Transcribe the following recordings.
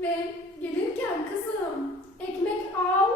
ve gelirken kızım ekmek al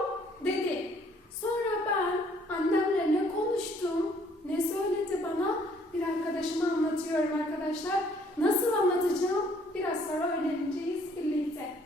dedi. Sonra ben annemle ne konuştum, ne söyledi bana bir arkadaşıma anlatıyorum arkadaşlar. Nasıl anlatacağım? Biraz sonra öğreneceğiz birlikte.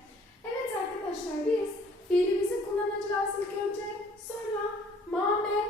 Evet arkadaşlar biz fiilimizi kullanacağız ilk önce. Sonra mame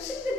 Şimdi